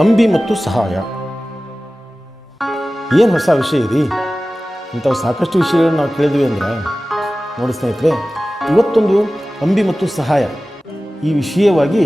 ಅಂಬಿ ಮತ್ತು ಸಹಾಯ. ಏನು ಹೊಸ ವಿಷಯ ರೀ ಇಂಥವು ಸಾಕಷ್ಟು ವಿಷಯಗಳನ್ನು ನಾವು ಕೇಳಿದ್ವಿ ಅಂದ್ರೆ, ನೋಡಿ ಸ್ನೇಹಿತರೆ, ಇವತ್ತೊಂದು ಅಂಬಿ ಮತ್ತು ಸಹಾಯ. ಈ ವಿಷಯವಾಗಿ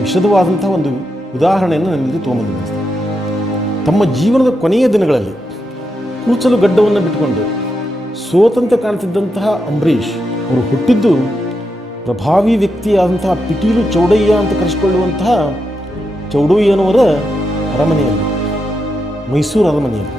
ವಿಷದವಾದಂಥ ಒಂದು ಉದಾಹರಣೆಯನ್ನು ನನಗೆ ಜೊತೆ ತಮ್ಮ ಜೀವನದ ಕೊನೆಯ ದಿನಗಳಲ್ಲಿ ಕೂಚಲು ಗಡ್ಡವನ್ನು ಬಿಟ್ಟುಕೊಂಡು ಸೋತಂತೆ ಕಾಣ್ತಿದ್ದಂತಹ ಅಂಬರೀಷ್ ಅವರು ಹುಟ್ಟಿದ್ದು ಪ್ರಭಾವಿ ವ್ಯಕ್ತಿಯಾದಂತಹ ಪಿಟೀಲು ಚೌಡಯ್ಯ ಅಂತ ಕರೆಸಿಕೊಳ್ಳುವಂತಹ ಚೌಡಯ್ಯನವರ ಅರಮನೆಯಲ್ಲಿ, ಮೈಸೂರು ಅರಮನೆಯಲ್ಲಿ.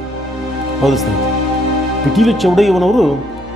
ಹೌದು ಸ್ನೇಹಿತರೆ, ಪಿಟೀಲು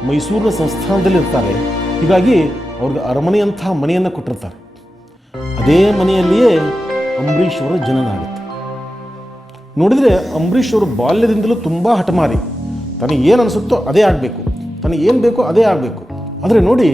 ಮೈಸೂರಿನ ಸಂಸ್ಥಾನದಲ್ಲಿ ಇರ್ತಾರೆ. ಹೀಗಾಗಿ ಅವ್ರಿಗೆ ಅರಮನೆಯಂತಹ ಮನೆಯನ್ನು ಕೊಟ್ಟಿರ್ತಾರೆ. ಅದೇ ಮನೆಯಲ್ಲಿಯೇ ಅಂಬರೀಷ್ ಅವರ ಜನನ ಆಗುತ್ತೆ ನೋಡಿದರೆ ಅಂಬರೀಷ್ ಅವರು ಬಾಲ್ಯದಿಂದಲೂ ತುಂಬ ಹಠಮಾರಿ. ತನಗೆ ಏನು ಅನಿಸುತ್ತೋ ಅದೇ ಆಗಬೇಕು. ತನಗೆ ಏನು ಬೇಕೋ ಅದೇ ಆಗಬೇಕು. ಆದರೆ ನೋಡಿ,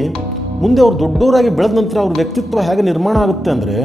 ಮುಂದೆ ಅವ್ರು ದೊಡ್ಡವರಾಗಿ ಬೆಳೆದ ನಂತರ ಅವ್ರ ವ್ಯಕ್ತಿತ್ವ ಹೇಗೆ ನಿರ್ಮಾಣ ಆಗುತ್ತೆ ಅಂದರೆ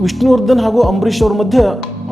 ವಿಷ್ಣುವರ್ಧನ್ ಹಾಗೂ ಅಂಬರೀಷ್ ಅವ್ರ ಮಧ್ಯೆ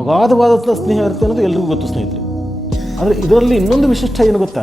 ಅಗಾಧವಾದ ಸ್ನೇಹ ಇರುತ್ತೆ ಅನ್ನೋದು ಎಲ್ರಿಗೂ ಗೊತ್ತು, ಸ್ನೇಹಿತರೆ. ಆದರೆ ಇದರಲ್ಲಿ ಇನ್ನೊಂದು ವಿಶಿಷ್ಟ ಏನು ಗೊತ್ತಾ?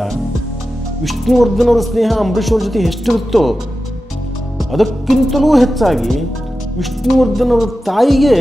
ವಿಷ್ಣುವರ್ಧನ್ ಅವರ ಸ್ನೇಹ ಅಂಬರೀಷ್ ಅವ್ರ ಜೊತೆ ಎಷ್ಟಿರುತ್ತೋ ಅದಕ್ಕಿಂತಲೂ ಹೆಚ್ಚಾಗಿ ವಿಷ್ಣುವರ್ಧನ್ ಅವರ ತಾಯಿಗೆ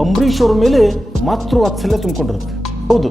ಅಂಬರೀಷ್ ಅವರ ಮೇಲೆ ಮಾತೃ ವಾತ್ಸಲ್ಯ ತುಂಬಿಕೊಂಡಿರುತ್ತೆ. ಹೌದು.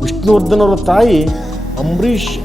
ವಿಷ್ಣುವರ್ಧನ್ ಅವರ ತಾಯಿ ಅಂಬರೀಷ್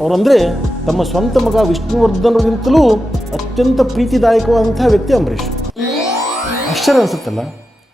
ಅವರಂದರೆ ತಮ್ಮ ಸ್ವಂತ ಮಗ ವಿಷ್ಣುವರ್ಧನ್ ಅವರಿಗಿಂತಲೂ ಅತ್ಯಂತ ಪ್ರೀತಿದಾಯಕವಾದಂತಹ ವ್ಯಕ್ತಿ ಅಂಬರೀಷ್ ಆಶ್ಚರ್ಯ ಅನಿಸುತ್ತಲ್ಲ?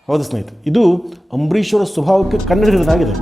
ಹೌದು ಸ್ನೇಹಿತ ಇದು ಅಂಬರೀಶ್ವರ ಸ್ವಭಾವಕ್ಕೆ ಕಣ್ಣು ಹಿಡಿದಾಗಿದೆ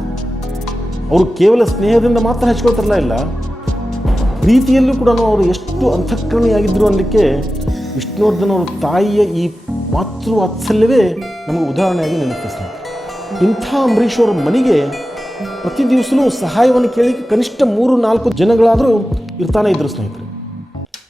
ಅವರು ಕೇವಲ ಸ್ನೇಹದಿಂದ ಮಾತ್ರ ಹಚ್ಕೊಳ್ತಾರಲ್ಲ ಇಲ್ಲ? ಪ್ರೀತಿಯಲ್ಲೂ ಕೂಡ ಅವರು ಎಷ್ಟು ಅಂತಃಕರಣಿಯಾಗಿದ್ದರು ಅನ್ನಲಿಕ್ಕೆ ವಿಷ್ಣುವರ್ಧನ್ ಅವರ ತಾಯಿಯ ಈ ಮಾತೃ ವಾತ್ಸಲ್ಯವೇ ನಮಗೆ ಉದಾಹರಣೆಯಾಗಿ ಸ್ನೇಹಿತರೆ. ಇಂಥ ಅಂಬರೀಷ್ ಅವರ ಮನೆಗೆ ಪ್ರತಿ ದಿವಸಲೂ ಸಹಾಯವನ್ನು ಕೇಳಲಿಕ್ಕೆ ಕನಿಷ್ಠ ಮೂರು, ನಾಲ್ಕು ಜನಗಳಾದರೂ ಇರ್ತಾನೆ ಇದ್ದರು ಸ್ನೇಹಿತರೆ.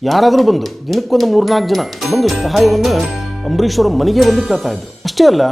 ಯಾರಾದರೂ ಬಂದು ದಿನಕ್ಕೊಂದು ಮೂರ್ನಾಲ್ಕು ಜನ ಬಂದು ಸಹಾಯವನ್ನು ಅಂಬರೀಷ್ ಅವರ ಮನೆಗೆ ಬಂದು ಕೇಳ್ತಾ ಇದ್ರು. ಅಷ್ಟೇ ಅಲ್ಲ,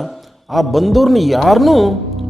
ಆ ಬಂದವ್ರನ್ನ ಯಾರನ್ನೂ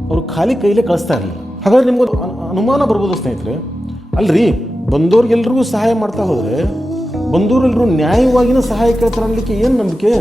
ಅವರು ಖಾಲಿ ಕೈಲೇ ಕಳಿಸ್ತಾ ಇರಲಿಲ್ಲ. ಹಾಗಾದ್ರೆ ನಿಮ್ಗೆ ಅನುಮಾನ ಬರ್ಬೋದು ಸ್ನೇಹಿತರೆ. ಅಲ್ರಿ, ಬಂದವ್ರಿಗೆಲ್ರಿಗೂ ಸಹಾಯ ಮಾಡ್ತಾ ಹೋದರೆ ಬಂದವರೆಲ್ಲರೂ ನ್ಯಾಯವಾಗಿನ ಸಹಾಯ ಕೇಳ್ತಾರೆ ಅನ್ನಲಿಕ್ಕೆ ಏನು ನಂಬಿಕೆ?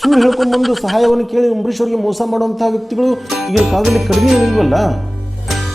ಸುಳ್ಳು ಹೇಳ್ಕೊಂಡ್ಬಂದು ಸಹಾಯವನ್ನು ಕೇಳಿ ಅಂಬರೀಷ್ ಅವರಿಗೆ ಮೋಸ ಮಾಡುವಂಥ ವ್ಯಕ್ತಿಗಳು ಈಗಿನ ಕಾಲದಲ್ಲಿ ಕಡಿಮೆ ಇಲ್ವಲ್ಲ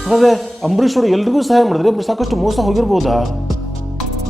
ಹಾಗಾದರೆ ಅಂಬರೀಷ್ ಅವರು ಎಲ್ರಿಗೂ ಸಹಾಯ ಮಾಡಿದ್ರೆ ಸಾಕಷ್ಟು ಮೋಸ ಹೋಗಿರ್ಬೋದಾ?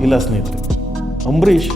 ಇಲ್ಲ ಸ್ನೇಹಿತರೆ. ಅಂಬರೀಷ್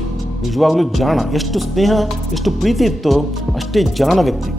ನಿಜವಾಗ್ಲೂ ಜಾಣ. ಎಷ್ಟು ಸ್ನೇಹ, ಎಷ್ಟು ಪ್ರೀತಿ ಇತ್ತೋ ಅಷ್ಟೇ ಜಾಣ ವ್ಯಕ್ತಿ.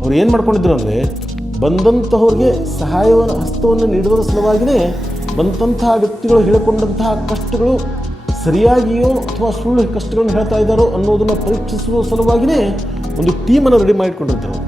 ಅವ್ರು ಏನು ಮಾಡ್ಕೊಂಡಿದ್ರು ಅಂದರೆ ಬಂದಂತಹವ್ರಿಗೆ ಸಹಾಯವನ್ನು, ಹಸ್ತವನ್ನು ನೀಡುವುದರ ಸಲುವಾಗಿಯೇ ಬಂದಂತಹ ವ್ಯಕ್ತಿಗಳು ಹೇಳಿಕೊಂಡಂತಹ ಕಷ್ಟಗಳು ಸರಿಯಾಗಿಯೋ ಅಥವಾ ಸುಳ್ಳು ಕಷ್ಟಗಳನ್ನು ಹೇಳ್ತಾ ಇದ್ದಾರೋ ಅನ್ನೋದನ್ನು ಪರೀಕ್ಷಿಸುವ ಸಲುವಾಗಿಯೇ ಒಂದು ಟೀಮನ್ನು ರೆಡಿ ಮಾಡಿಕೊಂಡಿರ್ತಾರೆ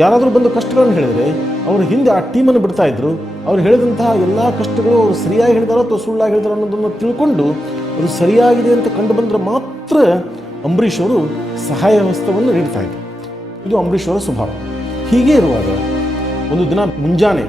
ಯಾರಾದರೂ ಬಂದು ಕಷ್ಟಗಳನ್ನು ಹೇಳಿದರೆ ಅವರು ಹಿಂದೆ ಆ ಟೀಮನ್ನು ಬಿಡ್ತಾಯಿದ್ರು ಅವ್ರು ಹೇಳಿದಂತಹ ಎಲ್ಲ ಕಷ್ಟಗಳು ಅವರು ಸರಿಯಾಗಿ ಹೇಳಿದಾರೋ ಅಥವಾ ಸುಳ್ಳಾಗಿ ಹೇಳಿದಾರೋ ಅನ್ನೋದನ್ನು ತಿಳ್ಕೊಂಡು ಅದು ಸರಿಯಾಗಿದೆ ಅಂತ ಕಂಡು ಬಂದರೆ ಮಾತ್ರ ಅಂಬರೀಷ್ ಅವರು ಸಹಾಯ ಹಸ್ತವನ್ನು ನೀಡ್ತಾ ಇದ್ರು. ಇದು ಅಂಬರೀಷ್ ಅವರ ಸ್ವಭಾವ. ಹೀಗೆ ಇರುವಾಗ ಒಂದು ದಿನ ಮುಂಜಾನೆ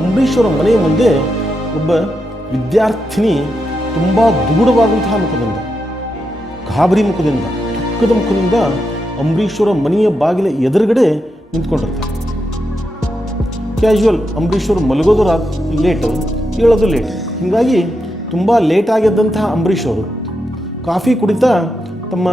ಅಂಬರೀಷ್ ಅವರ ಮನೆಯ ಮುಂದೆ ಒಬ್ಬ ವಿದ್ಯಾರ್ಥಿನಿ ತುಂಬ ದೂಢವಾದಂತಹ ಮುಖದಿಂದ, ಗಾಬರಿ ಮುಖದಿಂದ, ದುಃಖದ ಮುಖದಿಂದ ಅಂಬರೀಶ್ವರ ಮನೆಯ ಬಾಗಿಲ ಎದುರುಗಡೆ ನಿಂತ್ಕೊಂಡಿರ್ತಾರೆ. ಕ್ಯಾಶುವಲ್ ಅಂಬರೀಶ್ವರು ಮಲಗೋದು ರಾತ್ ಲೇಟು ಹೇಳೋದು ಲೇಟ್ ಹೀಗಾಗಿ ತುಂಬ ಲೇಟ್ ಆಗಿದ್ದಂತಹ ಅಂಬರೀಷ್ ಅವರು. ಕಾಫಿ ಕುಡಿತಾ ತಮ್ಮ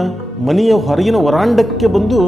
ಮನೆಯ ಹೊರಗಿನ ವರಾಂಡಕ್ಕೆ ಬಂದು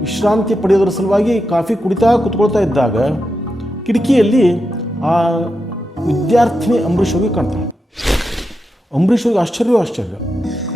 ವಿಶ್ರಾಂತಿ ಪಡೆಯೋದ್ರ ಸಲುವಾಗಿ ಕಾಫಿ ಕುಡಿತಾ ಕುತ್ಕೊಳ್ತಾ ಇದ್ದಾಗ ಕಿಟಕಿಯಲ್ಲಿ ಆ ವಿದ್ಯಾರ್ಥಿನಿ ಅಂಬರೀಷ್ ಅವ್ರಿಗೆ ಕಾಣ್ತಾಳೆ ಅಂಬರೀಷ್ ಅವ್ರಿಗೆ ಆಶ್ಚರ್ಯ ಆಶ್ಚರ್ಯ.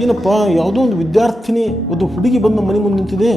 ಏನಪ್ಪ, ಯಾವುದೋ ಒಂದು ವಿದ್ಯಾರ್ಥಿನಿ ಒಂದು ಹುಡುಗಿ ಬಂದು ಮನೆ ಮುಂದೆ ನಿಂತಿದೆ.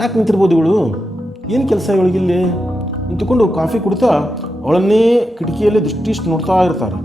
ಯಾಕೆ ನಿಂತಿರ್ಬೋದು ಇವಳು? ಏನು ಕೆಲಸ ಇವಳಿಗಿಲ್ಲಿ ನಿಂತುಕೊಂಡು ಕಾಫಿ ಕುಡಿತಾ ಅವಳನ್ನೇ ಕಿಟಕಿಯಲ್ಲಿ ದೃಷ್ಟಿಷ್ಟು ನೋಡ್ತಾ ಇರ್ತಾರೆ.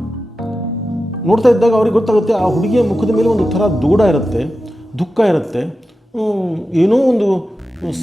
ನೋಡ್ತಾ ಇದ್ದಾಗ ಅವ್ರಿಗೆ ಗೊತ್ತಾಗುತ್ತೆ, ಆ ಹುಡುಗಿಯ ಮುಖದ ಮೇಲೆ ಒಂದು ಥರ ದೂಡ ಇರುತ್ತೆ, ದುಃಖ ಇರುತ್ತೆ. ಏನೋ ಒಂದು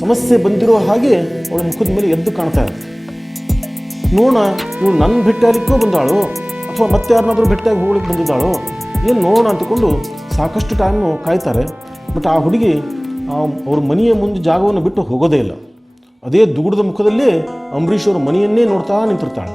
ಸಮಸ್ಯೆ ಬಂದಿರೋ ಹಾಗೆ ಅವಳ ಮುಖದ ಮೇಲೆ ಎದ್ದು ಕಾಣ್ತಾ ಇರುತ್ತೆ. ನೋಡೋಣ, ಇವಳು ನನ್ನ ಭೇಟಿಯಾಗಲಿಕ್ಕೂ ಬಂದಾಳು, ಅಥವಾ ಮತ್ತೆ ಯಾರನ್ನಾದರೂ ಭೇಟಿಯಾಗಿ ಹೋಗ್ಲಿಕ್ಕೆ ಬಂದಿದ್ದಾಳು, ಏನು ನೋಡೋಣ ಅಂತಕೊಂಡು ಸಾಕಷ್ಟು ಟೈಮು ಕಾಯ್ತಾರೆ. ಬಟ್ ಆ ಹುಡುಗಿ ಅವ್ರ ಮನೆಯ ಮುಂದೆ ಜಾಗವನ್ನು ಬಿಟ್ಟು ಹೋಗೋದೇ ಇಲ್ಲ. ಅದೇ ದುಗುಡದ ಮುಖದಲ್ಲೇ ಅಂಬರೀಷ್ ಅವರ ಮನೆಯನ್ನೇ ನೋಡ್ತಾ ನಿಂತಿರ್ತಾಳೆ.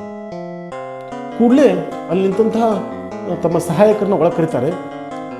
ಕೂಡಲೇ ಅಲ್ಲಿ ನಿಂತಹ ತಮ್ಮ ಸಹಾಯಕರನ್ನ ಒಳಗೆ ಕರೀತಾರೆ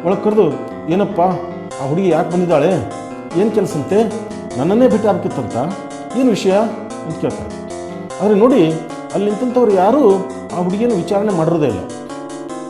ಒಳಗೆ ಕರೆದು ಏನಪ್ಪ, ಆ ಹುಡುಗಿ ಯಾಕೆ ಬಂದಿದ್ದಾಳೆ? ಏನು ಕೆಲಸಂತೆ? ನನ್ನನ್ನೇ ಭೇಟಿ ಆಗ್ಬೇಕಿತ್ತಂತ? ಏನು ವಿಷಯ? ಅಂತ ಕೇಳ್ತಾರೆ. ಆದರೆ ನೋಡಿ, ಅಲ್ಲಿ ನಿಂತಂಥವ್ರು ಯಾರೂ ಆ ಹುಡುಗಿಯನ್ನು ವಿಚಾರಣೆ ಮಾಡಿರೋದೇ ಇಲ್ಲ.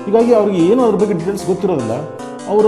ಹೀಗಾಗಿ ಅವ್ರಿಗೆ ಏನು ಅದ್ರ ಬಗ್ಗೆ ಡೀಟೇಲ್ಸ್ ಗೊತ್ತಿರೋದಿಲ್ಲ. ಅವರ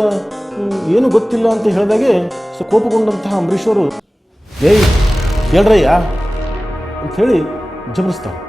ಏನು ಗೊತ್ತಿಲ್ಲ ಅಂತ ಹೇಳಿದಾಗೆ ಸೊ ಕೋಪಗೊಂಡಂತಹ ಅಂಬರೀಷ್ ಅವರು, ಏಯ್, ಹೇಳ್ರಯ್ಯ ಅಂಥೇಳಿ ಜಬರಿಸ್ತಾರೆ.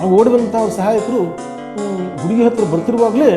ಆಗ ಓಡಿ ಬಂದಂಥ ಸಹಾಯಕರು ಹುಡುಗಿ ಹತ್ರ ಬರ್ತಿರುವಾಗಲೇ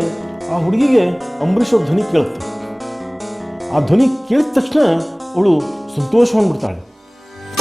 ಆ ಹುಡುಗಿಗೆ ಅಂಬರೀಷ್ ಅವ್ರ ಧ್ವನಿ ಕೇಳುತ್ತೆ. ಆ ಧ್ವನಿ ಕೇಳಿದ ತಕ್ಷಣ ಅವಳು ಸಂತೋಷ ಹೊಂದ್ಬಿಡ್ತಾಳೆ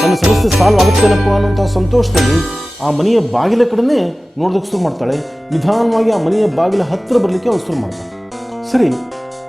ನನ್ನ ಸಮಸ್ಯೆ ಸಾಲ್ವ್ ಆಗುತ್ತೇನಪ್ಪ ಅನ್ನೋಂಥ ಸಂತೋಷದಲ್ಲಿ ಆ ಮನೆಯ ಬಾಗಿಲ ಕಡೆನೇ ನೋಡೋದಕ್ಕೆ ಶುರು ಮಾಡ್ತಾಳೆ. ನಿಧಾನವಾಗಿ ಆ ಮನೆಯ ಬಾಗಿಲ ಹತ್ತಿರ ಬರಲಿಕ್ಕೆ ಅವಳು ಶುರು ಮಾಡ್ತಾಳೆ. ಸರಿ,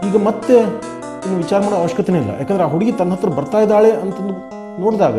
ಈಗ ಮತ್ತೆ ಇನ್ನು ವಿಚಾರ ಮಾಡೋ ಅವಶ್ಯಕತೆನೇ ಇಲ್ಲ. ಯಾಕಂದ್ರೆ ಆ ಹುಡುಗಿ ತನ್ನ ಹತ್ರ ಬರ್ತಾ ಇದ್ದಾಳೆ ಅಂತಂದು ನೋಡಿದಾಗ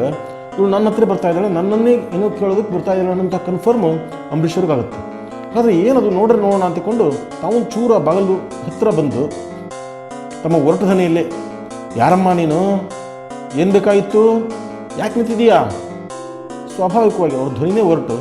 ಇವಳು ನನ್ನ ಹತ್ರ ಬರ್ತಾ ಇದ್ದಾಳೆ. ನನ್ನನ್ನೇ ಏನೋ ಕೇಳೋದಕ್ಕೆ ಬರ್ತಾ ಇದ್ದಾಳೆ ಅನ್ನೋಂಥ ಕನ್ಫರ್ಮ್ ಅಂಬರೀಷ್ ಆಗುತ್ತೆ ಆದರೆ ಏನದು ನೋಡ್ರಿ ನೋಡೋಣ ಅಂತಿಕೊಂಡು ತಾವು ಚೂರ ಬಾಗಲು ಹತ್ತಿರ ಬಂದು ತಮ್ಮ ಒರಟು ಧ್ವನಿಯಲ್ಲೇ ಯಾರಮ್ಮ ನೀನು? ಏನು ಬೇಕಾಗಿತ್ತು? ಯಾಕೆ ನಿಂತಿದೀಯಾ ಸ್ವಾಭಾವಿಕವಾಗಿ ಅವ್ರ ಧ್ವನಿನೇ ಹೊರಟು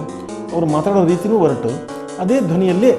ಅವರು ಮಾತಾಡೋ ರೀತಿನೂ ಹೊರಟು ಅದೇ ಧ್ವನಿಯಲ್ಲೇ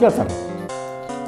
ಕೇಳ್ತಾರೆ.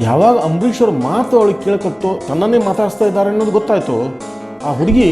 ಯಾವಾಗ ಅಂಬರೀಷ್ ಅವ್ರ ಮಾತು ಅವಳಿಗೆ ಕೇಳ್ಕೊತ್ತೋ ತನ್ನನ್ನೇ ಮಾತಾಡಿಸ್ತಾ ಇದ್ದಾರೆ ಅನ್ನೋದು ಗೊತ್ತಾಯಿತು. ಆ ಹುಡುಗಿ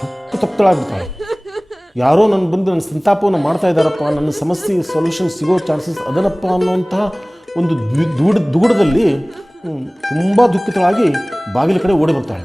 ದುಃಖ ತಪ್ತಳಾಗ್ಬಿಡ್ತಾಳೆ ಯಾರೋ ನನ್ನ ಬಂದು ನನ್ನ ಸಂತಾಪವನ್ನು ಮಾಡ್ತಾ ಇದ್ದಾರಪ್ಪ, ನನ್ನ ಸಮಸ್ಯೆ ಸೊಲ್ಯೂಷನ್ ಸಿಗೋ ಚಾನ್ಸಸ್ ಅದನಪ್ಪ ಅನ್ನೋಂತಹ ಒಂದು ದೂಡ ದೂಡದಲ್ಲಿ ತುಂಬ ದುಃಖಿತಳಾಗಿ ಬಾಗಿಲ ಕಡೆ ಓಡಿ ಬರ್ತಾಳೆ.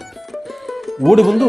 ಓಡಿ ಬಂದು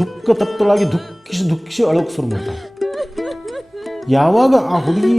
ದುಃಖ ತಪ್ತಳಾಗಿ ದುಃಖಿಸಿ ದುಃಖಿಸಿ ಅಳೋಕೆ ಶುರು ಮಾಡ್ತಾಳೆ. ಯಾವಾಗ ಆ ಹುಡುಗಿ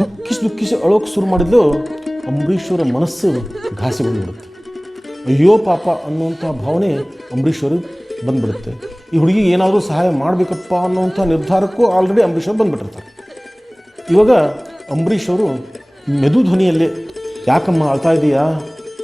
ದುಃಖಿಸಿ ದುಃಖಿಸಿ ಅಳೋಕೆ ಶುರು ಮಾಡಿದ್ಲು, ಅಂಬರೀಶ್ವರ ಮನಸ್ಸು ಘಾಸಿ ಬಂದ್ಬಿಡುತ್ತೆ ಅಯ್ಯೋ ಪಾಪ ಅನ್ನುವಂಥ ಭಾವನೆ ಅಂಬರೀಶ್ವರಿಗೆ ಬಂದ್ಬಿಡುತ್ತೆ. ಈ ಹುಡುಗಿಗೆ ಏನಾದರೂ ಸಹಾಯ ಮಾಡಬೇಕಪ್ಪ ಅನ್ನುವಂಥ ನಿರ್ಧಾರಕ್ಕೂ ಆಲ್ರೆಡಿ ಅಂಬರೀಷ್ ಅವರು ಬಂದುಬಿಟ್ಟಿರ್ತಾರೆ. ಇವಾಗ ಅಂಬರೀಷ್ ಅವರು ಮೆದು ಧ್ವನಿಯಲ್ಲೇ, ಯಾಕಮ್ಮ ಅಳ್ತಾ ಇದೀಯಾ?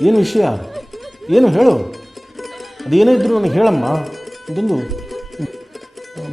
ಏನು ವಿಷಯ? ಏನು ಹೇಳು? ಅದೇನೇ ಇದ್ದರೂ ನನಗೆ ಹೇಳಮ್ಮ ಅಂತಂದು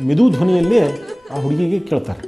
ಮೆದು ಧ್ವನಿಯಲ್ಲೇ ಆ ಹುಡುಗಿಗೆ ಕೇಳ್ತಾರೆ.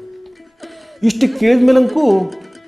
ಇಷ್ಟು ಕೇಳಿದ ಮೇಲಂಕೂ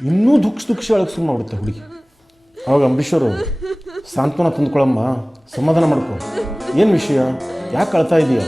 ಇನ್ನೂ ದುಃಖ ದುಃಖ ಅಳಕ್ಕೆ ಶುರು ಮಾಡುತ್ತೆ ಹುಡುಗಿ. ಅವಾಗ ಅಂಬರೀಷರು ಸಾಂತ್ವನ ತಂದ್ಕೊಳಮ್ಮ, ಸಮಾಧಾನ ಮಾಡ್ಕೊ. ಏನು ವಿಷಯ? ಯಾಕೆ ಅಳ್ತಾ ಇದೀಯ?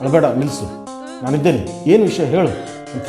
ಅಳಬೇಡ ನಿಲ್ಲಿಸು ನಾನಿದ್ದೇನೆ. ಏನು ವಿಷಯ ಹೇಳು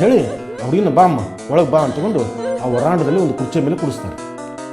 ಹೇಳಿ ಹುಡುಗಿನ ಬಾ ಅಮ್ಮ, ಒಳಗೆ ಬಾ ಅಂತಕೊಂಡು ಆ ವರಾಂಡದಲ್ಲಿ ಒಂದು ಕುರ್ಚಿಯ ಮೇಲೆ ಕುಡಿಸ್ತಾರೆ.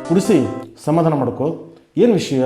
ಕುಡಿಸಿ ಸಮಾಧಾನ ಮಾಡ್ಕೊ. ಏನು ವಿಷಯ?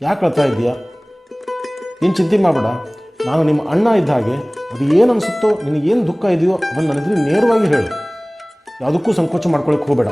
ಯಾಕೆ ಹೇಳ್ತಾ ಇದೆಯಾ ಏನು ಚಿಂತೆ ಮಾಡಬೇಡ. ನಾನು ನಿಮ್ಮ ಅಣ್ಣ ಇದ್ದ ಹಾಗೆ ಅದು ಏನು ಅನಿಸುತ್ತೋ ನಿನಗೇನು ದುಃಖ ಇದೆಯೋ ಅದನ್ನು ನನಗೆ ನೇರವಾಗಿ ಹೇಳು. ಯಾವುದಕ್ಕೂ ಸಂಕೋಚ ಮಾಡ್ಕೊಳ್ಳೋಕೆ ಹೋಗಬೇಡ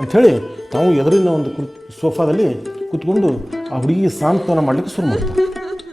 ಅಂಥೇಳಿ ತಾವು ಎದುರಿನ ಒಂದು ಕುರ್, ಸೋಫಾದಲ್ಲಿ ಕೂತ್ಕೊಂಡು ಆ ಹುಡುಗಿಗೆ ಸಾಂತ್ವನ ಮಾಡಲಿಕ್ಕೆ ಶುರು ಮಾಡ್ತಾರೆ.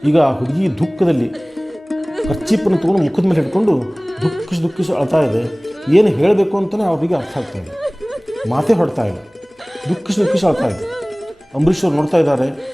ಈಗ ಆ ಹುಡುಗಿ ದುಃಖದಲ್ಲಿ ಕರ್ಚೀಪನ್ನು ತೊಗೊಂಡು ಮುಖದ ಮೇಲೆ ಹಿಡ್ಕೊಂಡು ದುಃಖಿಸಿ ದುಃಖಿಸಿ ಅಳ್ತಾ ಇದೆ. ಏನು ಹೇಳಬೇಕು ಅಂತಲೇ ಅವರಿಗೆ ಅರ್ಥ ಆಗ್ತಾ ಇದೆ ಮಾತೇ ಹೊಡ್ತಾ ಇಲ್ಲ. ದುಃಖಿಸಿ ದುಃಖಿಸಿ ಅಳ್ತಾ ಇದೆ. ಅಂಬರೀಷ್ ಅವ್ರು ನೋಡ್ತಾ ಇದ್ದಾರೆ.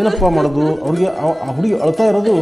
ಏನಪ್ಪ ಮಾಡೋದು? ಅವ್ರಿಗೆ ಆ- ಹುಡುಗಿ ಅಳ್ತಾ ಇರೋದು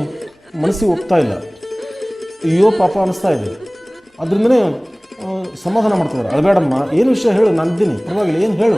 ಮನಸ್ಸಿಗೆ ಒಪ್ತಾ ಇಲ್ಲ. ಅಯ್ಯೋ ಪಾಪ ಅನಿಸ್ತಾ ಇದೆ. ಅದರಿಂದನೇ ಸಮಾಧಾನ ಮಾಡ್ತಿದ್ದಾರೆ ಅಳಬೇಡಮ್ಮ, ಏನು ವಿಷಯ ಹೇಳು, ನಾನು ಇದ್ದೀನಿ. ಪರವಾಗಿಲ್ಲ, ಏನು ಹೇಳು?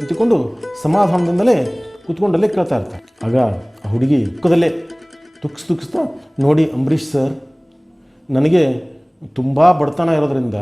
ಇಟ್ಟುಕೊಂಡು ಸಮಾಧಾನದಿಂದಲೇ ಕೂತ್ಕೊಂಡಲ್ಲೇ ಕೇಳ್ತಾ ಇರ್ತಾರೆ. ಆಗ ಆ ಹುಡುಗಿ ದುಃಖದಲ್ಲೇ ದುಃಖಿಸ್ ತುಕ್ಸ್ತಾ. ನೋಡಿ ಅಂಬರೀಷ್ ಸರ್, ನನಗೆ ತುಂಬ ಬಡತನ ಇರೋದ್ರಿಂದ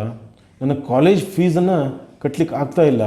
ನನ್ನ ಕಾಲೇಜ್ ಫೀಸನ್ನು ಕಟ್ಟಲಿಕ್ಕೆ ಆಗ್ತಾ ಇಲ್ಲ.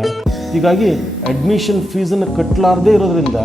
ಹೀಗಾಗಿ ಅಡ್ಮಿಷನ್ ಫೀಸನ್ನು ಕಟ್ಟಲಾರ್ದೇ ಇರೋದ್ರಿಂದ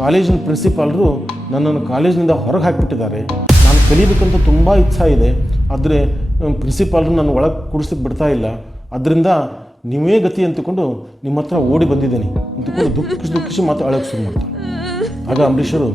ಕಾಲೇಜಿನ ಪ್ರಿನ್ಸಿಪಾಲರು ನನ್ನನ್ನು ಕಾಲೇಜಿನಿಂದ ಹೊರಗೆ ಹಾಕಿಬಿಟ್ಟಿದ್ದಾರೆ. ನಾನು ಕಲಿಬೇಕಂತ ತುಂಬ ಇಚ್ಛೆ ಇದೆ, ಆದರೆ ಪ್ರಿನ್ಸಿಪಾಲರು ನನ್ನ ಒಳಗೆ ಕುಡಿಸಕ್ಕೆ ಬಿಡ್ತಾ ಇಲ್ಲ. ಅದರಿಂದ ನೀವೇ ಗತಿ ಅಂತಕೊಂಡು ನಿಮ್ಮ ಹತ್ರ ಓಡಿ ಬಂದಿದ್ದೀನಿ ಅಂತಕೊಂಡು ದುಃಖಿಸಿ ದುಃಖಿಸಿ ಮಾತು ಅಳಕ್ಕೆ ಶುರು ಮಾಡ್ತಾರೆ. ಆಗ ಅಂಬರೀಷರು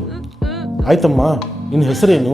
ಆಯ್ತಮ್ಮ ನಿನ್ನ ಹೆಸರೇನು?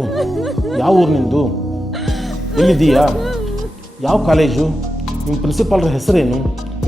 ಯಾವ ಊರು ನಿಂದು ಎಲ್ಲಿದ್ದೀಯಾ? ಯಾವ ಕಾಲೇಜು? ನಿಮ್ಮ ಪ್ರಿನ್ಸಿಪಾಲ್ರ ಹೆಸರೇನು?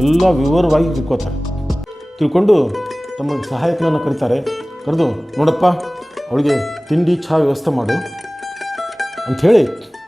ಎಲ್ಲ ವಿವರವಾಗಿ ತಿಳ್ಕೊತಾರೆ ತಿಳ್ಕೊಂಡು ತಮ್ಮ ಸಹಾಯಕನನ್ನು ಕರೀತಾರೆ. ಕರೆದು, ನೋಡಪ್ಪ, ಅವಳಿಗೆ ತಿಂಡಿ, ಚಹಾ ವ್ಯವಸ್ಥೆ ಮಾಡು. ಅಂಥೇಳಿ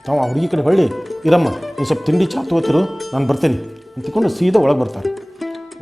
ತಾವು ಆ ಹುಡುಗಿ ಕಡೆ ಹೊಳ್ಳಿ ಇರಮ್ಮ ನೀವು ಸ್ವಲ್ಪ ತಿಂಡಿ, ಚಹಾ ತಗೋತಿರು, ನಾನು ಬರ್ತೇನೆ ಅಂತಕೊಂಡು ಸೀದಾ ಒಳಗೆ ಬರ್ತಾರೆ.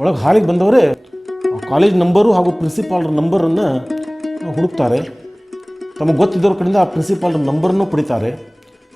ಒಳಗೆ ಹಾಲಿಗೆ ಬಂದವರೇ ಕಾಲೇಜ್ ನಂಬರು ಹಾಗೂ ಪ್ರಿನ್ಸಿಪಾಲ್ರ ನಂಬರನ್ನು ಹುಡುಕ್ತಾರೆ. ತಮಗೆ ಗೊತ್ತಿದ್ದವ್ರ ಕಡೆಯಿಂದ ಆ ಪ್ರಿನ್ಸಿಪಾಲ್ರ ನಂಬರನ್ನು ಪಡಿತಾರೆ.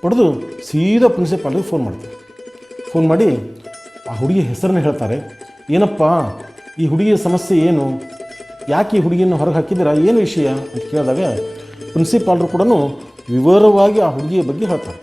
ಪಡೆದು ಸೀದಾ ಪ್ರಿನ್ಸಿಪಾಲ್ಗೆ ಫೋನ್ ಮಾಡ್ತಾರೆ. ಫೋನ್ ಮಾಡಿ ಆ ಹುಡುಗಿಯ ಹೆಸರನ್ನ ಹೇಳ್ತಾರೆ. ಏನಪ್ಪ, ಈ ಹುಡುಗಿಯ ಸಮಸ್ಯೆ ಏನು? ಯಾಕೆ ಈ ಹುಡುಗಿಯನ್ನು ಹೊರಗೆ ಹಾಕಿದ್ದೀರಾ? ಏನು ವಿಷಯ? ಅಂತ ಕೇಳಿದಾಗ ಪ್ರಿನ್ಸಿಪಾಲ್ರು ಕೂಡ ವಿವರವಾಗಿ ಆ ಹುಡುಗಿಯ ಬಗ್ಗೆ ಹೇಳ್ತಾರೆ.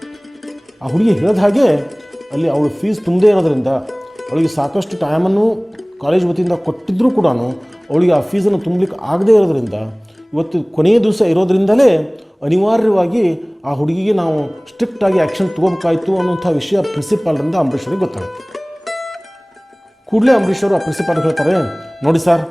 ಆ ಹುಡುಗಿ ಹೇಳಿದ ಹಾಗೆ ಅಲ್ಲಿ ಅವಳು ಫೀಸ್ ತುಂಬದೇ ಇರೋದ್ರಿಂದ ಅವಳಿಗೆ ಸಾಕಷ್ಟು ಟೈಮನ್ನು ಕಾಲೇಜ್ ವತಿಯಿಂದ ಕೊಟ್ಟಿದ್ದರೂ ಕೂಡ ಅವಳಿಗೆ ಆ ಫೀಸನ್ನು ತುಂಬಲಿಕ್ಕೆ ಆಗದೇ ಇರೋದ್ರಿಂದ ಇವತ್ತು ಕೊನೆಯ ದಿವಸ ಇರೋದ್ರಿಂದಲೇ ಅನಿವಾರ್ಯವಾಗಿ ಆ ಹುಡುಗಿಗೆ ನಾವು ಸ್ಟ್ರಿಕ್ಟಾಗಿ ಆ್ಯಕ್ಷನ್ ತೊಗೋಬೇಕಾಯಿತು ಅನ್ನುವಂಥ ವಿಷಯ ಪ್ರಿನ್ಸಿಪಾಲ್ರಿಂದ ಅಂಬರೀಷರಿಗೆ ಗೊತ್ತಾಗುತ್ತೆ. ಕೂಡಲೇ ಅಂಬರೀಷ್ ಅವರು ಆ ಪ್ರಿನ್ಸಿಪಾಲ್ ಹೇಳ್ತಾರೆ, ನೋಡಿ ಸರ್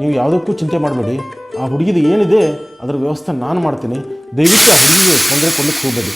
ನೀವು ಯಾವುದಕ್ಕೂ ಚಿಂತೆ ಮಾಡಬೇಡಿ. ಆ ಹುಡುಗಿದು ಏನಿದೆ, ಅದರ ವ್ಯವಸ್ಥೆ ನಾನು ಮಾಡ್ತೀನಿ. ದಯವಿಟ್ಟು ಆ ಹುಡುಗಿಗೆ ತೊಂದರೆ ಕೊಡಲಿಕ್ಕೆ ಹೋಗಬೇಡಿ.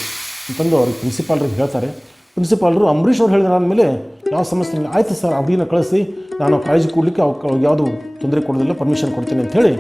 ಅಂತಂದು ಅವ್ರಿಗೆ ಪ್ರಿನ್ಸಿಪಾಲ್ರಿಗೆ ಹೇಳ್ತಾರೆ. ಪ್ರಿನ್ಸಿಪಾಲ್ರು ಅಂಬರೀಷ್ ಅವ್ರು ಹೇಳಿದ್ರೆ ಆದಮೇಲೆ ಯಾವ ಸಮಸ್ಯೆ ಇಲ್ಲ. ಆಯಿತು ಸರ್ ಹುಡುಗಿನ ಕಳಿಸಿ. ನಾನು ಕಾಲೇಜಿಗೆ ಕೊಡಲಿಕ್ಕೆ ಅವ್ಕೆ ಯಾವುದು ತೊಂದರೆ ಕೊಡೋದಿಲ್ಲ ಪರ್ಮಿಷನ್ ಕೊಡ್ತೀನಿ ಅಂಥೇಳಿ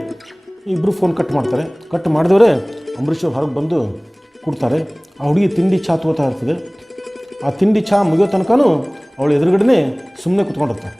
ಇಬ್ಬರು ಫೋನ್ ಕಟ್ ಮಾಡ್ತಾರೆ. ಕಟ್ ಮಾಡಿದವರೇ ಅಂಬರೀಷ್ ಅವ್ರು ಹೊರಗೆ ಬಂದು ಕೊಡ್ತಾರೆ. ಆ ಹುಡುಗಿ ತಿಂಡಿ ಚಹಾ ತಗೋತಾ ಇರ್ತದೆ. ಆ ತಿಂಡಿ ಚಹಾ ಮುಗಿಯೋ ತನಕನೂ ಅವಳು ಎದುರುಗಡೆನೇ ಸುಮ್ಮನೆ ಕುತ್ಕೊಂಡಿರ್ತಾರೆ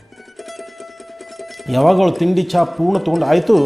ಯಾವಾಗ ಅವಳು ತಿಂಡಿ ಚಹಾ ಪೂರ್ಣ ತೊಗೊಂಡು ಆಯಿತು,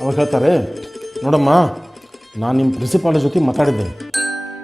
ಅವಾಗ ಹೇಳ್ತಾರೆ, ನೋಡಮ್ಮ, ನಾನು ನಿಮ್ಮ ಪ್ರಿನ್ಸಿಪಾಲ್ ಜೊತೆ ಮಾತಾಡಿದ್ದೇನೆ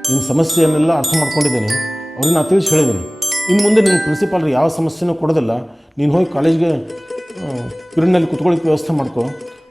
ನಿಮ್ಮ ಸಮಸ್ಯೆಯನ್ನೆಲ್ಲ ಅರ್ಥ ಮಾಡ್ಕೊಂಡಿದ್ದೇನೆ. ಅವ್ರಿಗೆ ನಾನು ತಿಳಿಸಿ ಹೇಳಿದ್ದೀನಿ. ಇನ್ನು ಮುಂದೆ ನಿಮ್ಮ ಪ್ರಿನ್ಸಿಪಾಲ್ರಿಗೆ ಯಾವ ಸಮಸ್ಯೆನೂ ಕೊಡೋದಿಲ್ಲ. ನೀನು ಹೋಗಿ ಕಾಲೇಜ್ಗೆ ಪಿರಿಯಡ್ನಲ್ಲಿ ಕುತ್ಕೊಳ್ಳಿಕ್ಕೆ ವ್ಯವಸ್ಥೆ ಮಾಡ್ಕೊ.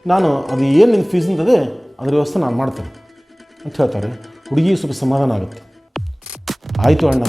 ನಾನು ಅದು ಏನು ನಿನ್ನ ಫೀಸ್ ಅಂತದೆ ಅದರ ವ್ಯವಸ್ಥೆ ನಾನು ಮಾಡ್ತೇನೆ. ಅಂತ ಹೇಳ್ತಾರೆ. ಹುಡುಗಿ ಸ್ವಲ್ಪ ಸಮಾಧಾನ ಆಗುತ್ತೆ. ಆಯಿತು ಅಣ್ಣ,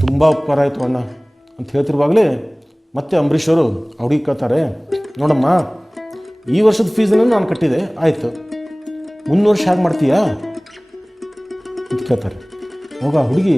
ತುಂಬ ಉಪಕಾರ ಆಯಿತು ಅಣ್ಣ. ಅಂತ ಹೇಳ್ತಿರುವಾಗಲೇ ಮತ್ತೆ ಅಂಬರೀಷ್ ಅವರು ಅವ್ರಿಗೆ ಕೇಳ್ತಾರೆ, ನೋಡಮ್ಮ, ಈ ವರ್ಷದ ಫೀಸನ್ನು ನಾನು ಕಟ್ಟಿದೆ, ಆಯಿತು. ಮುಂದಿನ ವರ್ಷ ಹೇಗೆ ಮಾಡ್ತೀಯಾ? ಅಂತ ಕೇಳ್ತಾರೆ. ಅವಾಗ ಹುಡುಗಿ,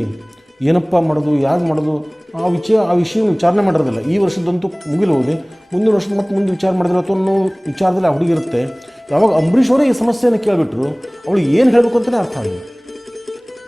ಏನಪ್ಪ ಮಾಡೋದು ಯಾಕೆ ಮಾಡೋದು? ಆ ವಿಷಯ ಆ ವಿಷಯ ವಿಚಾರಣೆ ಮಾಡಿರೋದಿಲ್ಲ ಈ ವರ್ಷದಂತೂ ಮುಗಿಲು ಹೋಗಿ ಮುಂದಿನ ವರ್ಷದ ಮತ್ತೆ ಮುಂದೆ ವಿಚಾರ ಮಾಡಿದ್ರೆ ಅಥವಾ ಅನ್ನೋ ವಿಚಾರದಲ್ಲಿ ಆ ಹುಡುಗಿರುತ್ತೆ ಯಾವಾಗ ಅಂಬರೀಷ್ ಅವರೇ ಈ ಸಮಸ್ಯೆಯನ್ನು ಕೇಳಿಬಿಟ್ರು ಅವಳು ಏನು ಹೇಳಬೇಕು ಅಂತಲೇ ಅರ್ಥ ಆಗಿಲ್ಲ.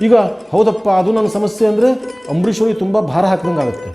ಈಗ ಹೌದಪ್ಪ, ಅದು ನನ್ನ ಸಮಸ್ಯೆ ಅಂದರೆ ಅಂಬರೀಷ್ ಅವರಿಗೆ ತುಂಬ ಭಾರ ಹಾಕಿದಂಗೆ ಆಗುತ್ತೆ.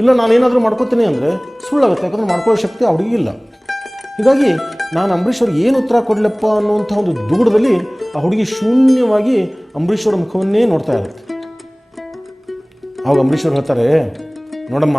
ಇಲ್ಲ ನಾನೇನಾದರೂ ಮಾಡ್ಕೋತೀನಿ ಅಂದರೆ ಸುಳ್ಳಾಗುತ್ತೆ ಯಾಕಂದ್ರೆ ಮಾಡ್ಕೊಳ್ಳೋ ಶಕ್ತಿ ಹುಡುಗಿಗೆ ಇಲ್ಲ. ಹೀಗಾಗಿ ನಾನು ಅಂಬರೀಷ್ ಅವ್ರಿಗೆ ಏನು ಉತ್ತರ ಕೊಡಲಪ್ಪ ಅನ್ನುವಂಥ ಒಂದು ದೂಡದಲ್ಲಿ ಆ ಹುಡುಗಿ ಶೂನ್ಯವಾಗಿ ಅಂಬರೀಷ್ ಮುಖವನ್ನೇ ನೋಡ್ತಾ ಇರುತ್ತೆ. ಆವಾಗ ಅಂಬರೀಷ್ ಅವ್ರು ಹೇಳ್ತಾರೆ, ನೋಡಮ್ಮ,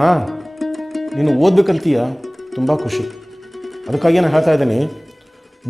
ನೀನು ಓದ್ಬೇಕಂತೀಯ ತುಂಬ ಖುಷಿ. ಅದಕ್ಕಾಗಿ ನಾನು ಹೇಳ್ತಾ ಇದ್ದೀನಿ,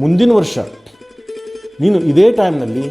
ಮುಂದಿನ ವರ್ಷ ನೀನು ಇದೇ ಟೈಮ್ನಲ್ಲಿ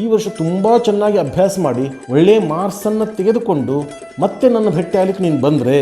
ಈ ವರ್ಷ ತುಂಬ ಚೆನ್ನಾಗಿ ಅಭ್ಯಾಸ ಮಾಡಿ ಒಳ್ಳೆಯ ಮಾರ್ಕ್ಸನ್ನು ತೆಗೆದುಕೊಂಡು ಮತ್ತೆ ನನ್ನ ಭೇಟಿ ಆಗಲಿಕ್ಕೆ ನೀನು ಬಂದರೆ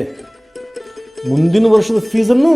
ಮುಂದಿನ ವರ್ಷದ ಫೀಸನ್ನು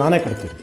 ನಾನೇ ಕಟ್ತೀನಿ.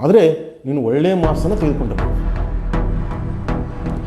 ಆದರೆ ನೀನು ಒಳ್ಳೆಯ ಮಾರ್ಕ್ಸನ್ನು ತೆಗೆದುಕೊಂಡು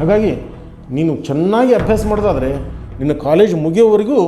ಹಾಗಾಗಿ ನೀನು ಚೆನ್ನಾಗಿ ಅಭ್ಯಾಸ ಮಾಡೋದಾದರೆ ನಿನ್ನ ಕಾಲೇಜ್ ಮುಗಿಯೋವರೆಗೂ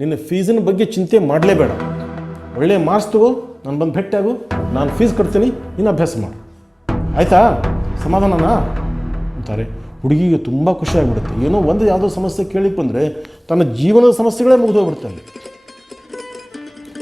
ನಿನ್ನ ಫೀಸಿನ ಬಗ್ಗೆ ಚಿಂತೆ ಮಾಡಲೇಬೇಡ. ಒಳ್ಳೆಯ ಮಾರ್ಕ್ಸ್ ತಗೋ, ನಾನು ಬಂದು ಭೇಟಿಯಾಗು ನಾನು ಫೀಸ್ ಕಟ್ತೀನಿ ನೀನು ಅಭ್ಯಾಸ ಮಾಡು. ಆಯಿತಾ? ಸಮಾಧಾನನಾ? ಅಂತಾರೆ. ಹುಡುಗಿಗೆ ತುಂಬ ಖುಷಿ ಆಗಿಬಿಡುತ್ತೆ. ಏನೋ ಒಂದು ಯಾವುದೋ ಸಮಸ್ಯೆ ಕೇಳಿಕ್ ಬಂದರೆ ತನ್ನ ಜೀವನದ ಸಮಸ್ಯೆಗಳೇ ಮುಗಿದು ಹೋಗ್ಬಿಡುತ್ತೆ ಅಲ್ಲಿ.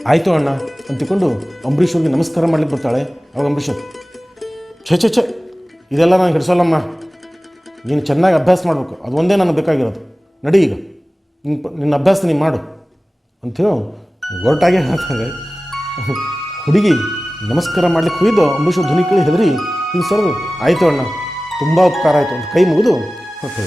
ಆಯಿತು ಅಣ್ಣ, ಅಂತಿಕೊಂಡು ಅಂಬರೀಷ್ ಹೋಗಿ ನಮಸ್ಕಾರ ಮಾಡ್ಲಿಕ್ಕೆ ಬರ್ತಾಳೆ. ಅವಾಗ ಅಂಬರೀಷ್ ಛೇ ಛೇ ಛೇ, ಇದೆಲ್ಲ ನಾನು ಹಿಡಿಸೋಲ್ಲಮ್ಮ ನೀನು ಚೆನ್ನಾಗಿ ಅಭ್ಯಾಸ ಮಾಡಬೇಕು. ಅದು ಒಂದೇ ನನಗೆ ಬೇಕಾಗಿರೋದು. ನಡಿ ಈಗ. ನಿನ್ನ ಅಭ್ಯಾಸ ನೀನು ಮಾಡು. ಅಂಥೇಳಿ ಒರಟಾಗೆ ಹೇಳ್ತಾರೆ. ಹುಡುಗಿ, ನಮಸ್ಕಾರ ಮಾಡ್ಲಿಕ್ಕೆ ಹೋಗಿದ್ದು ಅಂಬರೀಷ್ ಧ್ವನಿ ಕೇಳಿ ಹೆದರಿ. ಹಿಂಗೆ ಸರ್ ಆಯಿತು ಅಣ್ಣ, ತುಂಬ ಉಪಕಾರ ಆಯಿತು. ಅಂತ ಕೈ ಮುಗಿದು ಹೊರಟು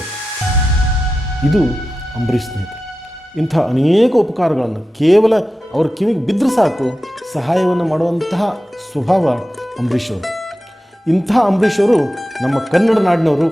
ಇದು ಅಂಬರೀಷ್ ಸ್ನೇಹಿತರು. ಇಂಥ ಅನೇಕ ಉಪಕಾರಗಳನ್ನು ಕೇವಲ ಅವ್ರ ಕಿವಿಗೆ ಬಿದ್ದರೆ ಸಾಕು ಸಹಾಯವನ್ನು ಮಾಡುವಂತಹ ಸ್ವಭಾವ ಅಂಬರೀಷ್ ಅವರು ಇಂಥ ಅಂಬರೀಷ್ ಅವರು ನಮ್ಮ ಕನ್ನಡ ನಾಡಿನವರು.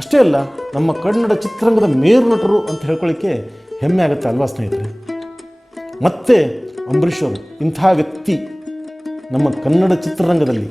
ಅಷ್ಟೇ ಅಲ್ಲ, ನಮ್ಮ ಕನ್ನಡ ಚಿತ್ರರಂಗದ ಮೇರು ನಟರು ಅಂತ ಹೇಳ್ಕೊಳ್ಳಿಕ್ಕೆ ಹೆಮ್ಮೆ ಆಗುತ್ತೆ ಅಲ್ವಾ ಸ್ನೇಹಿತರೆ? ಮತ್ತೆ ಅಂಬರೀಷ್ ಅವರು ಇಂಥ ವ್ಯಕ್ತಿ ನಮ್ಮ ಕನ್ನಡ ಚಿತ್ರರಂಗದಲ್ಲಿ,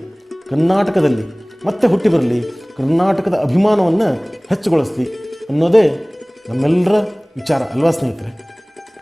ಕರ್ನಾಟಕದಲ್ಲಿ ಮತ್ತೆ ಹುಟ್ಟಿ ಬರಲಿ, ಕರ್ನಾಟಕದ ಅಭಿಮಾನವನ್ನು ಹೆಚ್ಚುಗೊಳಿಸಲಿ ಅನ್ನೋದೇ ನಮ್ಮೆಲ್ಲರ ವಿಚಾರ ಅಲ್ವಾ ಸ್ನೇಹಿತರೆ?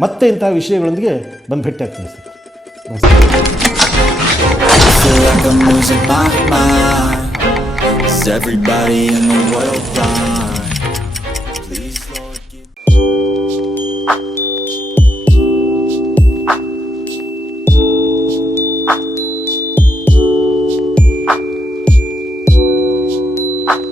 ಮತ್ತೆ ಇಂತಹ ವಿಷಯಗಳೊಂದಿಗೆ ಬಂದು ಭೇಟಿ ಆಗ್ತೀನಿ ಸ್ನೇಹಿತರೆ